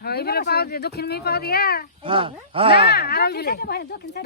পাও দক্ষিণ মুখে পাও দিয়া হ্যাঁ হ্যাঁ আর ওই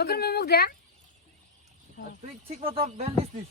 দক্ষিণ মুখ মুখ তুই ঠিক মতো ব্যান্ডেজ দিস।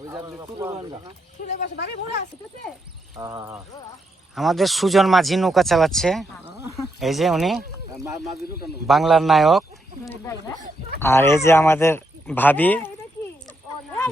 ওই যে তুলো। আমাদের সুজন মাঝি নৌকা চালাচ্ছে। এই যে উনি বাংলার নায়ক। আর এই যে আমাদের ভাবি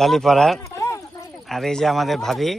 দালিপাড়ার আর এই যে আমাদের ভাবি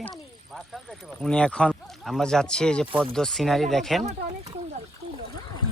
উনি এখন আমরা যাচ্ছি এই যে পদ্ম সিনারি দেখেন।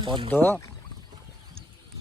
পদ্ম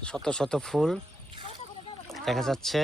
শত শত ফুল দেখা যাচ্ছে।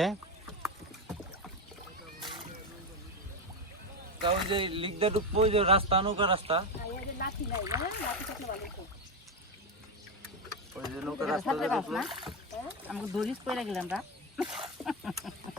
যে লিগদা যে রাস্তা নৌকা রাস্তা।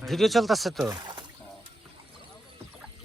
ভিডিও চলতেছে তো।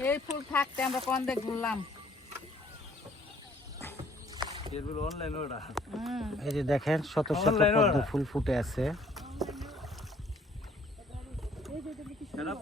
এই ফুল থাকতে আমরা কোন দেখ ঘুরলাম এগুলো online ওটা। হুম এই যে দেখেন শত শত পদ্ম ফুল ফুটে আছে।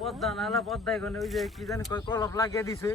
পদ্মা নালা পদ্মা এখানে ওই যে কি জানি কয় কলপ লাগিয়ে দিছে।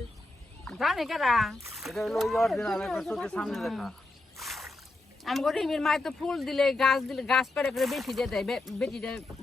জানে কেরা এটা হলো ওই অরিজিনাল চোখের সামনে দেখা। আমাকে রিমির মায়ের তো ফুল দিলে গাছ দিলে গাছ পেড়ে করে বেশি দিয়ে দেয়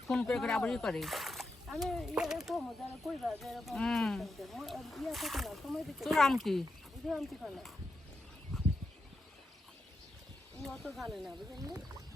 ফোন করে করে আবার ই করে। আমি ইয়ে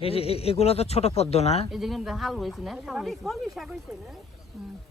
এই যে এগুলো তো ছোট পদ্ম না? এই যে হাল হয়েছে না? হাল আমি হয়েছে। কলমি শাক হইছে না?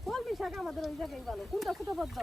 কলমি শাক আমাদের ওই জায়গায় ভালো। কোনটা ছোট পদ্ম?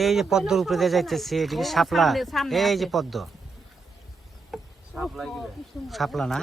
এই যে পদ্মর উপরে দিয়ে যাইতেছে এদিকে শাপলা। সামনে এই যে পদ্ম। সাপলা শাপলা না?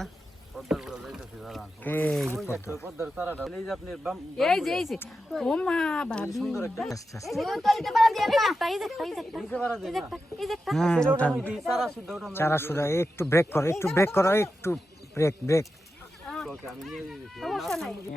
চারা সুরা একটু ব্রেক করো একটু ব্রেক করো একটু ব্রেক ব্রেক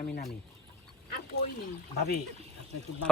আমি নামি ভাবি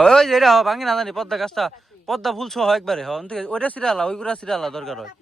ওই এটা ভাঙি না জানি পদ্মা গাছটা পদ্মা ফুল সহ একবারে হন থেকে ওইটা সিরালা ওইগুলা সিরালা দরকার হয়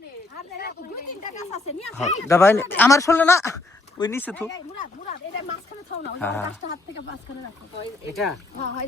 আমার শুনলে না ওই নিচে তো এই মুরাদ মুরাদ এটা মাঝখানে থাও না ওই গাছটা হাত থেকে মাঝখানে রাখো। এটা? হ্যাঁ হয়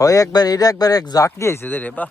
হয় একবার এটা একবার এক জাক দিয়েছে রে বাহ।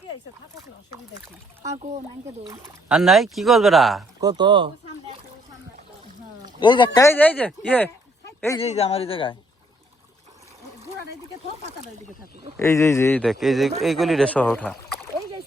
দই। আর নাই কি করবে রা? কত? এই যে এই যে এই যে ইয়ে এই যে এই যে আমার এই জায়গায়। এই যে এই যে এই দেখ এই যে এই গলিটা সহ ওঠা।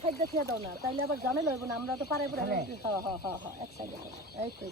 সাইডটা খেয়ে দাও না তাইলে আবার জানে লইব না আমরা তো পারে পুরা হ্যাঁ হ্যাঁ হ্যাঁ এক সাইডে এই তো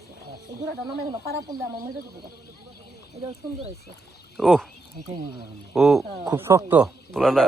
এই ঘোড়াটা নামে হলো পারা পড়লে আমার মেরে দেবো এটা। সুন্দর হয়েছে। ও ও খুব শক্ত। পোলাটা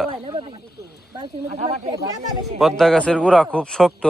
পদ্মা গাছের গুড়া খুব শক্ত।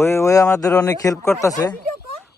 ওই ওই আমাদের অনেক হেল্প করতেছে।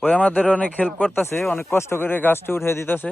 ওই আমাদের অনেক হেল্প করতেছে অনেক কষ্ট করে গাছটি উঠে দিতেছে।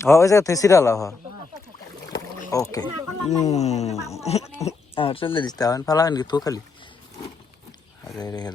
হ ওই জায়গা থেকে সিরালা হ ওকে ফালাবেন কি তো খালি আরে রেখে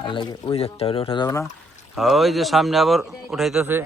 আর ওই একটা ওটা উঠে যাব না ওই যে সামনে আবার উঠাইতেছে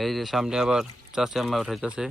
এই যে সামনে আবার চাষি আম্মা উঠাইতেছে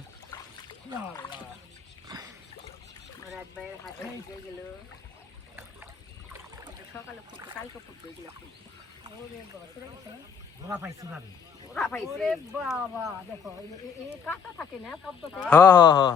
হ্যাঁ হ্যাঁ হ্যাঁ।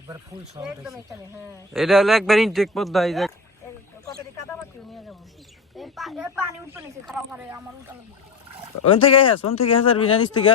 একবার ফুল সহ একদম এখানে হ্যাঁ। এটা হলো একবার ইনটেক পদ্মা এই দেখ। এই কতটি কাদা মাটিও নিয়ে যাব? এই পানি উঠতে নিছে তাও পারে আমার উঠা লাগবে। ওন থেকে হ্যাঁ ওন থেকে হ্যাঁ বিনানিস থেকে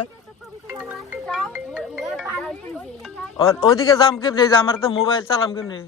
আর ওইদিকে যাম কেমনি? যে আমার তো মোবাইল চালাম কেমনি?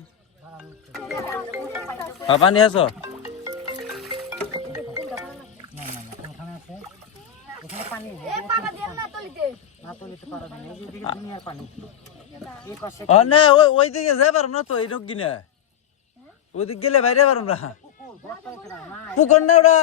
হ্যাঁ পানি আছো ওখানে আছে। এখানে পানি না তুলিতে। পারো না এই যে এদিকে দুনিয়ার পানি। এই পাশে ও না ওই ওইদিকে যাই পারো না তো, এই নক কিনা ওইদিকে গেলে বাইরে পারো না। পুকুর না ওটা?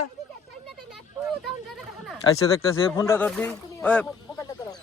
আচ্ছা দেখতেছি ফোনটা তোর দি। ওই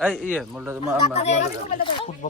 এই ইয়ে মোলটা ফুটবো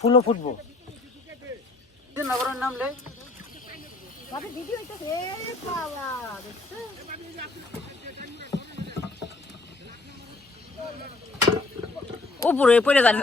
ফুলও ফুটবো নাম লে উপরে পড়ে যান।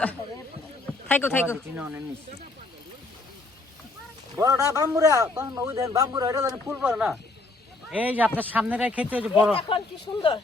থাইকো থাইকো বড়টা বাম্বুরা তখন ওই দেন বাম্বুরা এটা জানি ফুল পড়ে না। এই যে আপনার সামনে ওই যে বড়। এখন কি সুন্দর।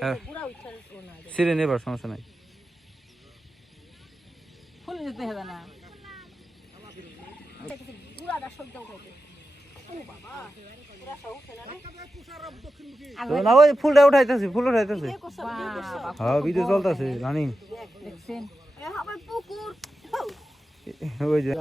হ্যাঁ। পুরা সিরে নেবার সমস্যা নাই। ফুল নিতে হবে না। পুরাটা ও বাবা পুরা সহ উঠে না রে তো না ওই ফুলটা উঠাইতেছি ফুল উঠাইতেছি। হ্যাঁ ভিডিও চলতেছে রানিং। ওই যে।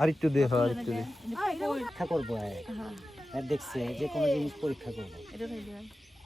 আর একটু দে হ্যাঁ আর একটু দে। পরীক্ষা করব হ্যাঁ। দেখছে যে কোনো জিনিস পরীক্ষা করব।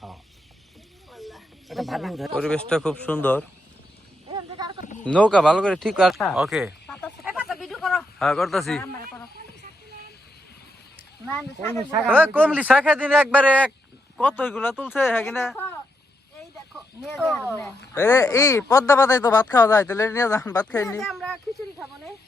হ্যাঁ। এটা ভাবি উঠে পরিবেশটা খুব সুন্দর। নৌকা ভালো করে ঠিক আর ওকে হ্যাঁ করতেছি। আমারে করো। কমলি শাখা দিন একবারে এক কত এগুলা তুলছে হ্যাঁ কিনা এই নে পদ্মা পাতায় তো ভাত খাওয়া যায় তাহলে নিয়ে যান ভাত আমরা খিচুড়ি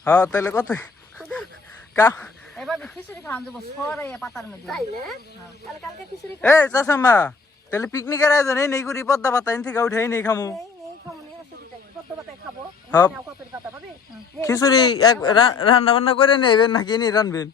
হ্যাঁ তাহলে কত? এই চাষাম্মা তাহলে পিকনিকের আয়োজন এই নেই করি পদ্মা পাতা এন থেকে উঠে নেই খামু। হ্যাঁ। খিচুড়ি রান্না বান্না করে নেবেন নাকি নি রানবেন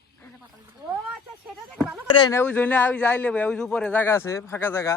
ও আচ্ছা সেটা দেখ ভালো করে না ওই জন্য ওই যাইলে ওই উপরে জায়গা আছে ফাঁকা জায়গা।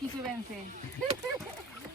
কিছু বেনছে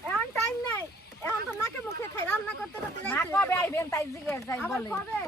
এখন টাইম নাই। এখন তো নাকে মুখে খাই রান্না করতে করতে না কবে আইবেন তাই জিজ্ঞেস যাই বলে কবে?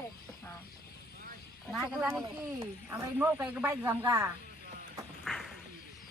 না জানি কি আমরা নৌকায় বাইক যাম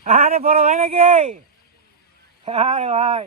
আরে বড় ভাই নাকি? আরে ভাই।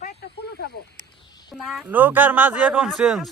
কয়েকটা ফুল উঠাবো না। নৌকার মাঝি এখন চেঞ্জ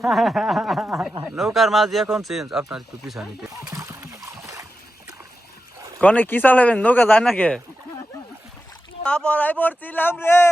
নৌকার মাঝি এখন চেঞ্জ আপনার একটু পিছনে কনে কি চালাবেন নৌকা যায় না কে পড়াই পড়ছিলাম রে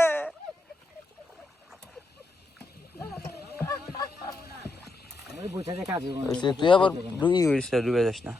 তুই আবার ডুবি গেছিস ডুবে যাস না।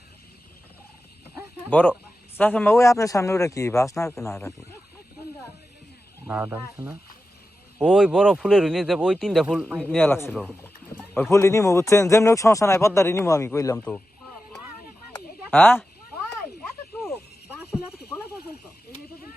বড় চাষা ওই আপনার সামনে ওটা কি? বাস না না এটা কি? না ওটা না। ওই বড় ফুলের নিয়ে যাব ওই তিনটা ফুল নিয়ে লাগছিল। ওই ফুল নিমো বুঝছেন যেমনি হোক সমস্যা নাই পদ্মারি নিমো আমি কইলাম তো। হ্যাঁ ওই এতটুক বাস হলে এতটুক গলা পর্যন্ত এই যে পর্যন্ত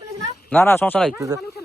বুঝলিস না না সমস্যা নাই।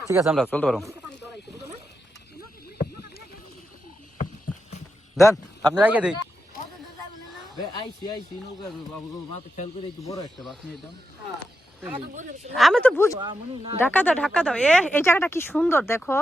ঠিক আছে আমরা চলতে পারো দেন আপনি রাখে দিই। আমি তো বুঝ ঢাকা দাও ঢাকা দাও। এ এই জায়গাটা কি সুন্দর দেখো।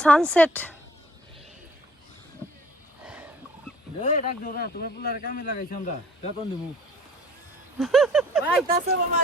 সানসেট কামে লাগাইছো আমরা। বেতন বাবা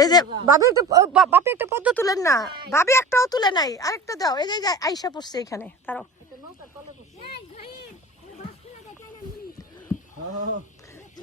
এই যে ভাবি একটা বাপি একটা পদ্ম তুলেন না। ভাবি একটাও তুলে নাই। আরেকটা দাও। এই যে আইসা পড়ছে এখানে। তারও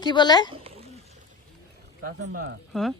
কি বলে? হুম?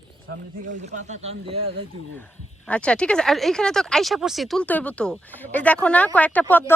আচ্ছা ঠিক আছে। আর এইখানে তো আইসা পড়ছি, তুলতে হইব তো। এই দেখো না, কয়েকটা পদ্ম।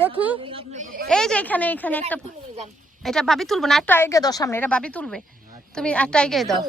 দেখি। এই যে এখানে এখানে একটা এটা ভাবি তুলবো না, একটা আগে দাও সামনে, এটা ভাবি তুলবে। তুমি একটা আগে দাও।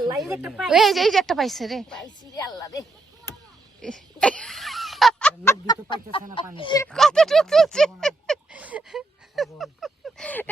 এই যে এই যে একটা পাইছে রে।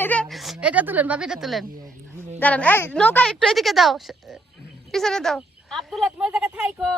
এটা এটা তুলেন ভাবি এটা তুলেন। দাঁড়ান, এই নৌকা একটু এদিকে দাও। পিছনে দাও। আব্দুল্লাহ তোমার জায়গা থাইকো।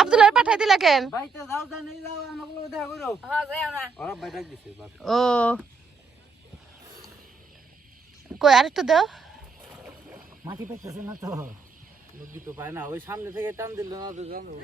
আব্দুল্লাহ পাঠাই দিলা কেন? বাইতে যাও যা নেই যাও আমাকে দেখা করো। হ্যাঁ যাও না। ওরা দিছে ও। কই আরেকটু দাও। মাটি পাইতেছে না তো। মুরগি তো পায় না ওই সামনে থেকে টান দিল না তো জানো না।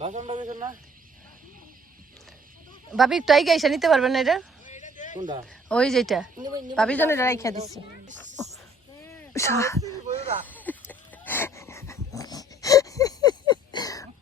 বাসন বাগেছেন না? ভাবি একটু আগে এসে নিতে পারবেন না এটা? কোনটা? ওই যেটা। ভাবি জন্য এটা রাখিয়া দিচ্ছি ঠিক করে বসেন না টকটাটা তো পিছলাই গেছে নষ্ট হইল এতক্ষণ তো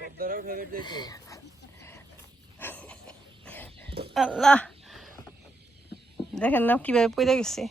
পর্দারা উঠে গেছে। আল্লাহ। দেখেন না কীভাবে পড়ে গেছে।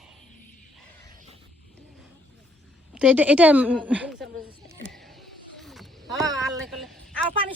তো এটা এটা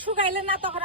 শুকাইলে না তখন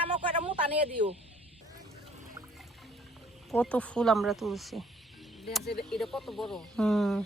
কত ফুল আমরা তুলছি। এটা- কত বড়? হুম।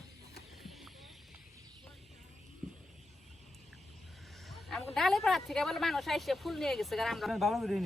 আমাকে ডালে পাড়ার থেকে বলে মানুষ আইসে ফুল নিয়ে গেছে কারণ আমরা ভালো করে